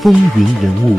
风云人物。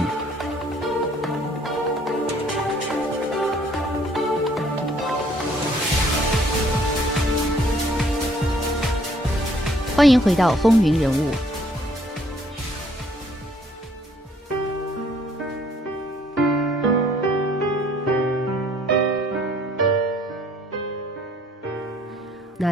欢迎回到风云人物。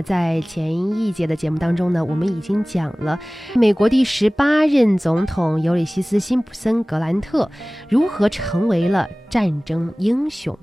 在前一节的节目当中呢，我们已经讲了美国第十八任总统尤里西斯·辛普森·格兰特如何成为了战争英雄。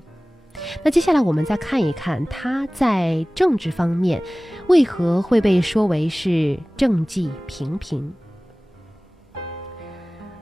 那接下来我们再看一看他在政治方面为何会被说为是政绩平平。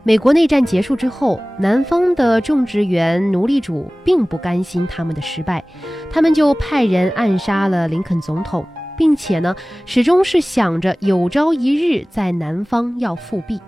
美国内战结束之后，南方的种植园奴隶主并不甘心他们的失败，他们就派人暗杀了林肯总统，并且呢，始终是想着有朝一日在南方要复辟。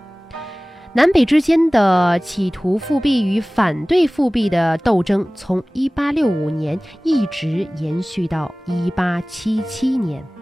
南北之间的企图复辟与反对复辟的斗争，从1865年一直延续到1877年。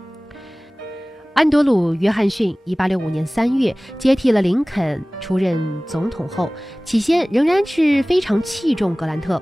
安德鲁·约翰逊1865年3月接替了林肯出任总统后，起先仍然是非常器重格兰特。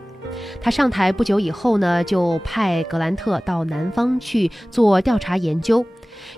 他上台不久以后呢，就派格兰特到南方去做调查研究，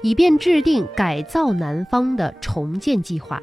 以便制定改造南方的重建计划。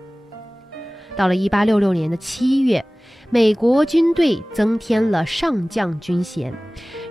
到了1866年的7月，美国军队增添了上将军衔，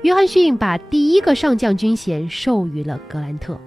约翰逊把第一个上将军衔授予了格兰特。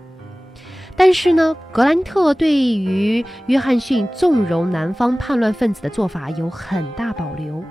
但是呢，格兰特对于约翰逊纵容南方叛乱分子的做法有很大保留。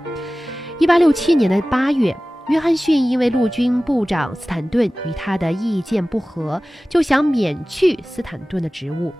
一八六七年的八月，约翰逊因为陆军部长斯坦顿与他的意见不合，就想免去斯坦顿的职务，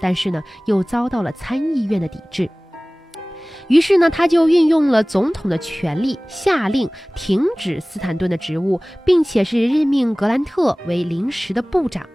但是呢，又遭到了参议院的抵制。于是呢，他就运用了总统的权力，下令停止斯坦顿的职务，并且是任命格兰特为临时的部长。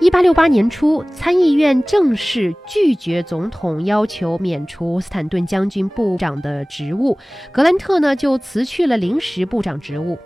一八六八年初，参议院正式拒绝总统要求免除斯坦顿将军部长的职务，格兰特呢就辞去了临时部长职务。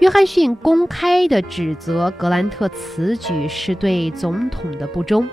约翰逊公开的指责格兰特此举是对总统的不忠。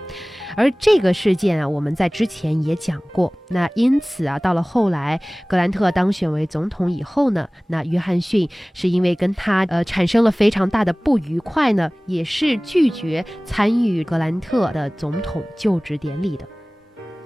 而这个事件啊，我们在之前也讲过。那因此啊，到了后来，格兰特当选为总统以后呢，那约翰逊是因为跟他呃产生了非常大的不愉快呢，也是拒绝参与格兰特的总统就职典礼的。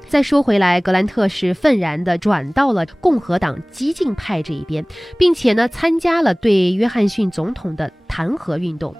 再说回来，格兰特是愤然地转到了共和党激进派这一边，并且呢，参加了对约翰逊总统的弹劾运动。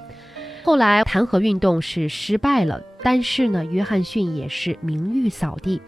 后来弹劾运动是失败了，但是呢，约翰逊也是名誉扫地，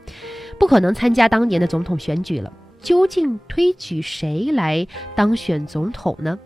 不可能参加当年的总统选举了。究竟推举谁来当选总统呢？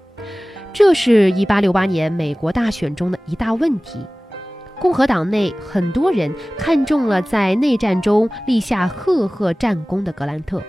这是一八六八年美国大选中的一大问题。共和党内很多人看中了在内战中立下赫赫战功的格兰特，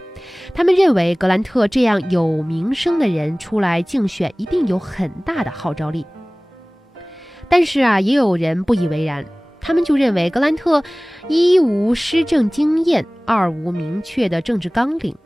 他们认为格兰特这样有名声的人出来竞选，一定有很大的号召力。但是啊，也有人不以为然，他们就认为格兰特一无施政经验，二无明确的政治纲领，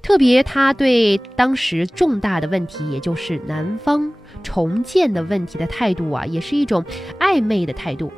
特别他对当时重大的问题，也就是南方重建的问题的态度啊，也是一种暧昧的态度。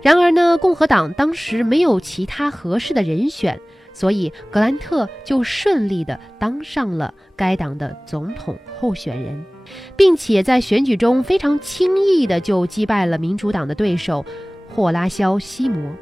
然而呢，共和党当时没有其他合适的人选，所以格兰特就顺利的当上了该党的总统候选人。并且在选举中非常轻易的就击败了民主党的对手霍拉肖·西摩。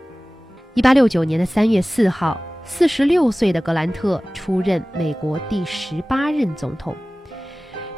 一八六九年的三月四号，四十六岁的格兰特出任美国第十八任总统。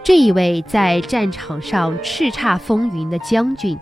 这一位在战场上叱咤风云的将军，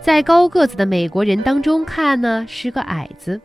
在高个子的美国人当中看呢是个矮子。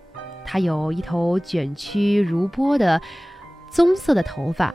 他有一头卷曲如波的棕色的头发，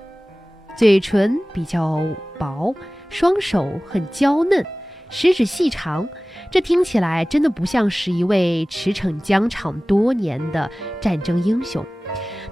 嘴唇比较薄。双手很娇嫩，食指细长，这听起来真的不像是一位驰骋疆场多年的战争英雄。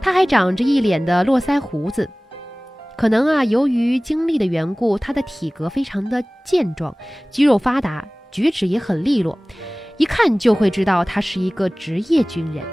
他还长着一脸的络腮胡子，可能啊，由于经历的缘故，他的体格非常的健壮，肌肉发达，举止也很利落，一看就会知道他是一个职业军人。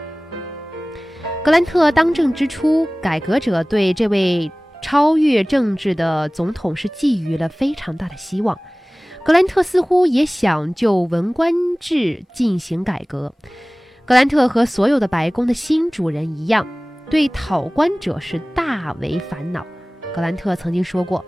格兰特当政之初，改革者对这位。超越政治的总统是寄予了非常大的希望，格兰特似乎也想就文官制进行改革。格兰特和所有的白宫的新主人一样，对讨官者是大为烦恼。格兰特曾经说过，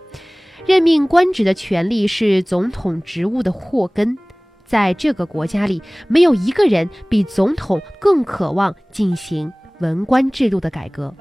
任命官职的权利是总统职务的祸根。在这个国家里，没有一个人比总统更渴望进行文官制度的改革。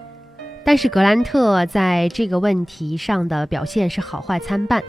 但是格兰特在这个问题上的表现是好坏参半。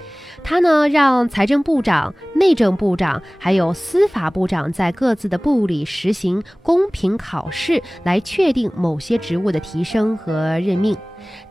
他呢，让财政部长、内政部长还有司法部长在各自的部里实行公平考试，来确定某些职务的提升和任命。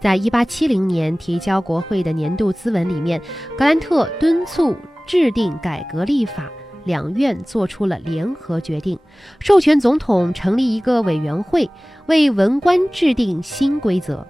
在一八七零年提交国会的年度咨文里面，格兰特敦促制定改革立法。两院做出了联合决定，授权总统成立一个委员会，为文官制定新规则。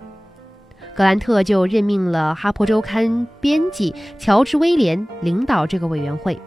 格兰特就任命了《哈珀周刊》编辑乔治·威廉领导这个委员会。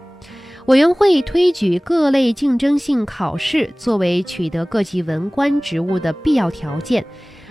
委员会推举各类竞争性考试作为取得各级文官职务的必要条件，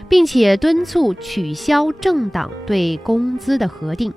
并且敦促取消政党对工资的核定。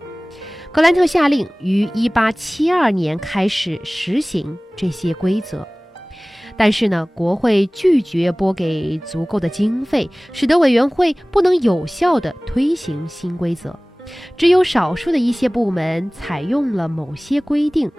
格兰特下令于1872年开始实行这些规则，但是呢，国会拒绝拨给足够的经费，使得委员会不能有效地推行新规则。只有少数的一些部门采用了某些规定。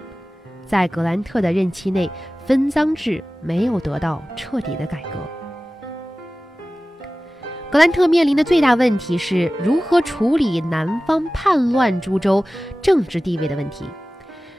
在格兰特的任期内，分赃制没有得到彻底的改革。格兰特面临的最大问题是如何处理南方叛乱诸州政治地位的问题。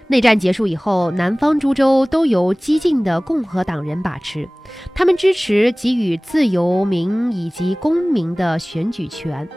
内战结束以后，南方诸州都由激进的共和党人把持，他们支持给予自由民以及公民的选举权。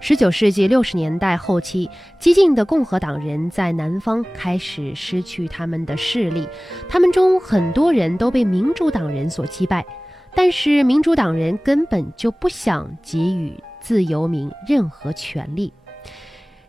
十九世纪六十年代后期，激进的共和党人在南方开始失去他们的势力，他们中很多人都被民主党人所击败。但是民主党人根本就不想给予自由民任何权利。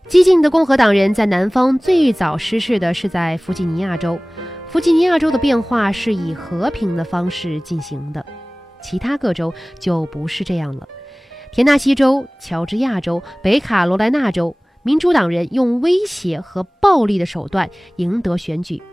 激进的共和党人在南方最早失势的是在弗吉尼亚州。弗吉尼亚州的变化是以和平的方式进行的，其他各州就不是这样了。田纳西州、乔治亚州、北卡罗来纳州，民主党人用威胁和暴力的手段赢得选举。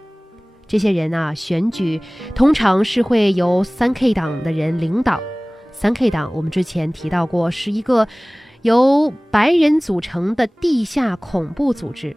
这些人啊，选举通常是会由三 K 党的人领导。三 K 党我们之前提到过，是一个由白人组成的地下恐怖组织。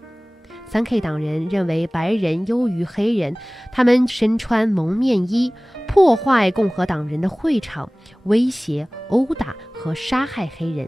三 K 党人认为白人优于黑人，他们身穿蒙面衣，破坏共和党人的会场，威胁、殴打和杀害黑人。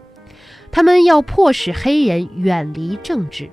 他们要迫使黑人远离政治。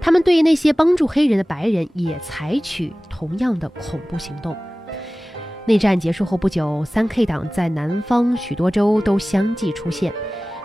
他们对那些帮助黑人的白人也采取同样的恐怖行动。内战结束后不久，三 K 党在南方许多州都相继出现。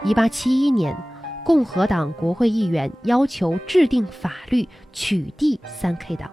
1871年，共和党国会议员要求制定法律取缔三 K 党。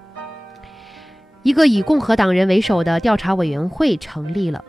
一个以共和党人为首的调查委员会成立了，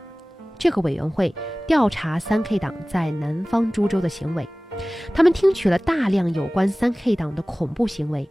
这个委员会调查三 K 党在南方诸州的行为。他们听取了大量有关三 K 党的恐怖行为。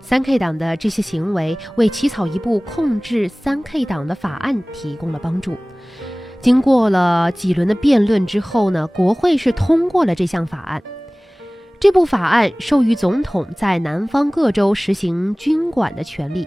三 K 党的这些行为为起草一部控制三 K 党的法案提供了帮助。经过了几轮的辩论之后呢，国会是通过了这项法案。这部法案授予总统在南方各州实行军管的权利。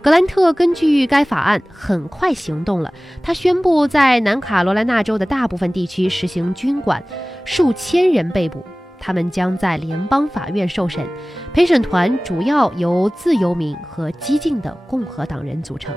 格兰特根据该法案很快行动了，他宣布在南卡罗来纳州的大部分地区实行军管，数千人被捕，他们将在联邦法院受审，陪审团主要由自由民和激进的共和党人组成。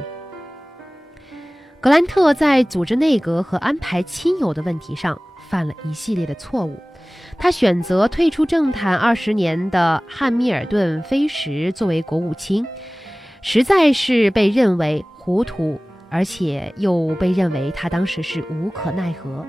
格兰特在组织内阁和安排亲友的问题上犯了一系列的错误。他选择退出政坛二十年的汉密尔顿·菲什作为国务卿，实在是被认为糊涂，而且又被认为他当时是无可奈何。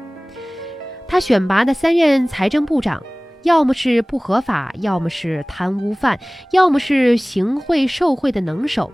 他选拔的三任财政部长，要么是不合法，要么是贪污犯，要么是行贿受贿的能手。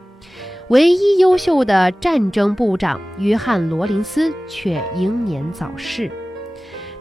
唯一优秀的战争部长约翰·罗林斯却英年早逝。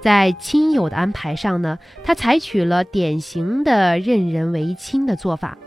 在亲友的安排上呢，他采取了典型的任人唯亲的做法。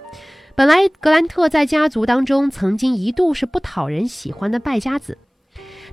本来格兰特在家族当中曾经一度是不讨人喜欢的败家子，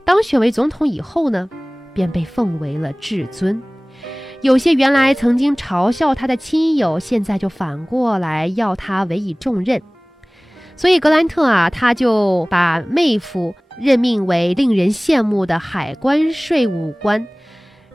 当选为总统以后呢，便被奉为了至尊。有些原来曾经嘲笑他的亲友，现在就反过来要他委以重任。所以格兰特啊，他就把妹夫任命为令人羡慕的海关税务官。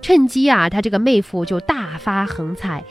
趁机啊，他这个妹夫就大发横财。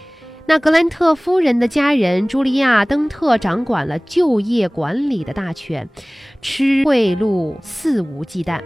那格兰特夫人的家人茱莉亚·登特掌管了就业管理的大权，吃贿赂肆无忌惮。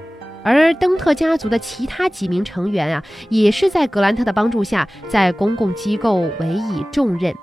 而登特家族的其他几名成员啊，也是在格兰特的帮助下，在公共机构委以重任。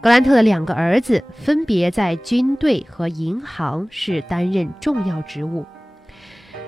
格兰特的两个儿子分别在军队和银行是担任重要职务。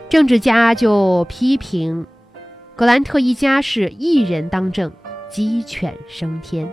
政治家就批评格兰特一家是一人当政，鸡犬升天。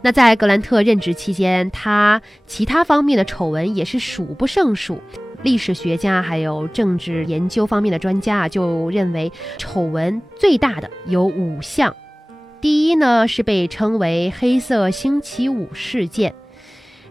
那在格兰特任职期间，他其他方面的丑闻也是数不胜数。历史学家还有政治研究方面的专家啊，就认为丑闻最大的有五项。第一呢，是被称为“黑色星期五事件”；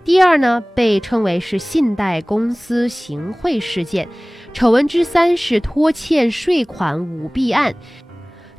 第二呢，被称为是“信贷公司行贿事件”；丑闻之三是拖欠税款舞弊案；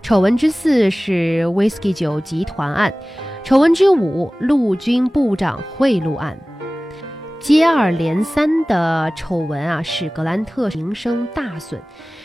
丑闻之四是 Whisky 酒集团案；丑闻之五，陆军部长贿赂案。接二连三的丑闻啊，使格兰特名声大损，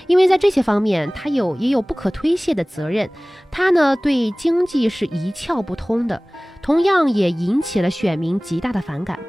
因为在这些方面他有也有不可推卸的责任。他呢对经济是一窍不通的，同样也引起了选民极大的反感。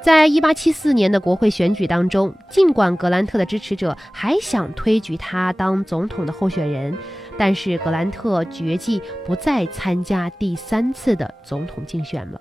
在一八七四年的国会选举当中，尽管格兰特的支持者还想推举他当总统的候选人，但是格兰特决计不再参加第三次的总统竞选了。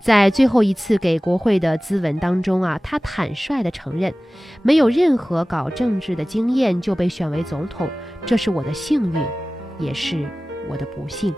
在最后一次给国会的咨文当中啊，他坦率地承认，没有任何搞政治的经验就被选为总统，这是我的幸运，也是我的不幸。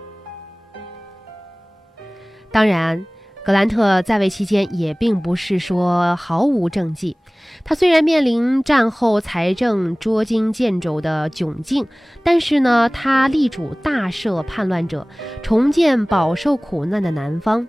当然，格兰特在位期间也并不是说毫无政绩。他虽然面临战后财政捉襟见肘的窘境，但是呢，他力主大赦叛乱者，重建饱受苦难的南方。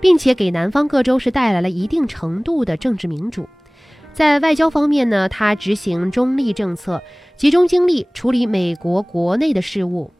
并且给南方各州是带来了一定程度的政治民主。在外交方面呢，他执行中立政策，集中精力处理美国国内的事务。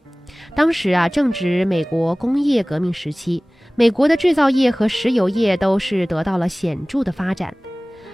当时啊，正值美国工业革命时期，美国的制造业和石油业都是得到了显著的发展。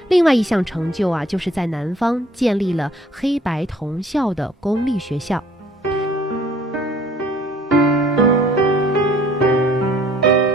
另外一项成就啊，就是在南方建立了黑白同校的公立学校。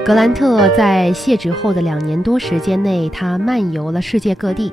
格兰特在卸职后的两年多时间内，他漫游了世界各地。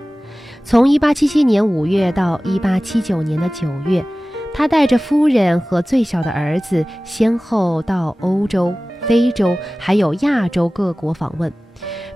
从1877年5月到1879年的9月，他带着夫人和最小的儿子，先后到欧洲、非洲还有亚洲各国访问，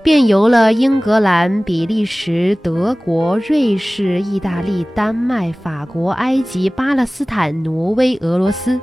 遍游了英格兰、比利时、德国、瑞士、意大利、丹麦、法国、埃及、巴勒斯坦、挪威、俄罗斯。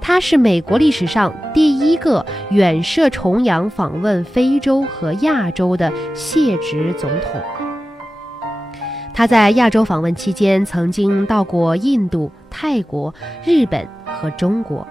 他是美国历史上第一个远涉重洋访问非洲和亚洲的卸职总统。他在亚洲访问期间，曾经到过印度、泰国、日本和中国。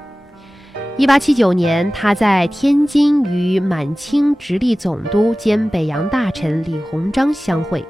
1879年，他在天津与满清直隶总督兼北洋大臣李鸿章相会。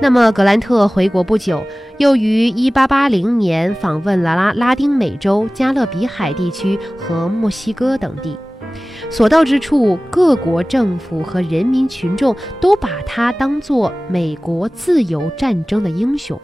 那么，格兰特回国不久，又于1880年访问了拉拉丁美洲、加勒比海地区和墨西哥等地，所到之处，各国政府和人民群众都把他当作美国自由战争的英雄。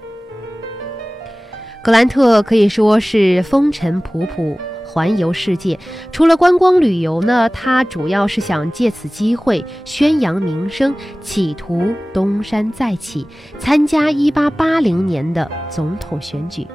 格兰特可以说是风尘仆仆。环游世界，除了观光旅游呢，他主要是想借此机会宣扬名声，企图东山再起，参加1880年的总统选举。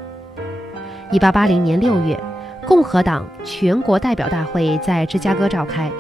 1880年6月，共和党全国代表大会在芝加哥召开，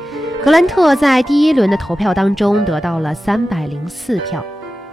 格兰特在第一轮的投票当中得到了304票，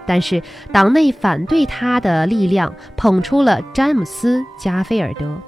但是党内反对他的力量捧出了詹姆斯·加菲尔德。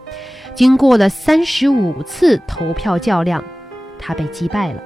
经过了三十五次投票较量，他被击败了。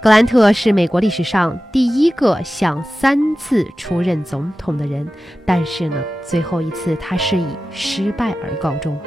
格兰特是美国历史上第一个想三次出任总统的人，但是呢，最后一次他是以失败而告终。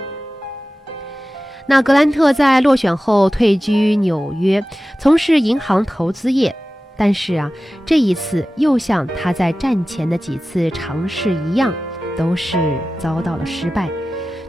那格兰特在落选后退居纽约，从事银行投资业，但是啊，这一次又像他在战前的几次尝试一样，都是遭到了失败。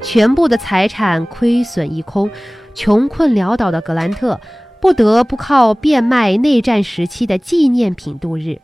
全部的财产亏损一空，穷困潦倒的格兰特不得不靠变卖内战时期的纪念品度日。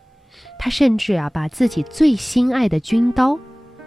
他甚至啊，把自己最心爱的军刀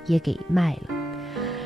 也给卖了。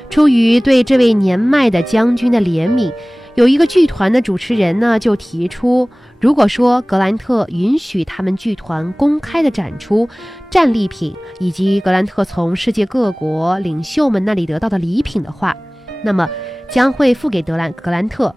出于对这位年迈的将军的怜悯，有一个剧团的主持人呢，就提出，如果说格兰特允许他们剧团公开的展出战利品以及格兰特从世界各国领袖们那里得到的礼品的话，那么将会付给德兰格兰特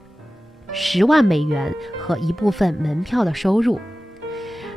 十万美元和一部分门票的收入。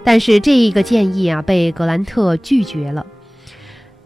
但是这一个建议啊，被格兰特拒绝了。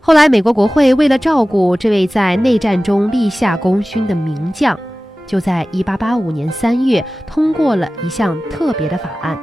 后来，美国国会为了照顾这位在内战中立下功勋的名将，就在1885年3月通过了一项特别的法案。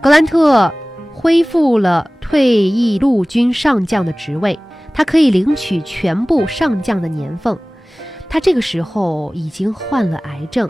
格兰特恢复了退役陆军上将的职位，他可以领取全部上将的年俸。他这个时候已经患了癌症，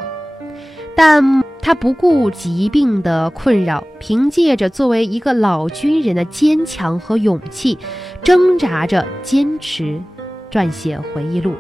但。他不顾疾病的困扰，凭借着作为一个老军人的坚强和勇气，挣扎着坚持撰写回忆录。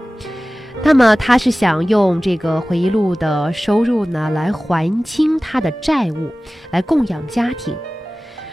那么，他是想用这个回忆录的收入呢，来还清他的债务，来供养家庭。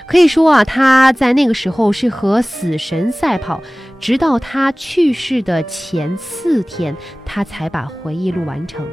可以说啊，他在那个时候是和死神赛跑，直到他去世的前四天，他才把回忆录完成。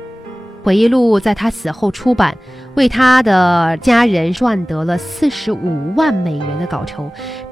回忆录在他死后出版，为他的家人赚得了四十五万美元的稿酬。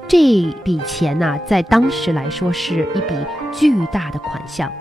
这笔钱呢，在当时来说是一笔巨大的款项。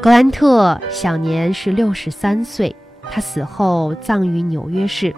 格兰特享年是六十三岁，他死后葬于纽约市。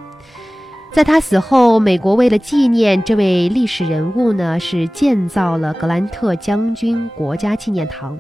在他死后，美国为了纪念这位历史人物呢，是建造了格兰特将军国家纪念堂。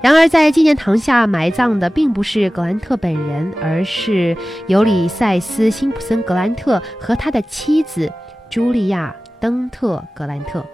然而，在纪念堂下埋葬的并不是格兰特本人，而是尤里塞斯·辛普森·格兰特和他的妻子茱莉亚·登特·格兰特。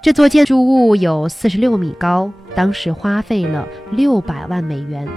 这座建筑物有四十六米高，当时花费了六百万美元，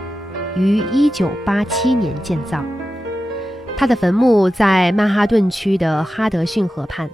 于一九八七年建造。他的坟墓在曼哈顿区的哈德逊河畔，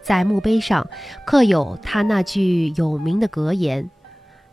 在墓碑上刻有他那句有名的格言。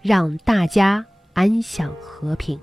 让大家安享和平。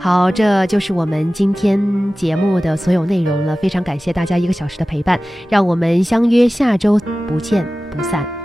好，这就是我们今天节目的所有内容了。非常感谢大家一个小时的陪伴，让我们相约下周不见不散。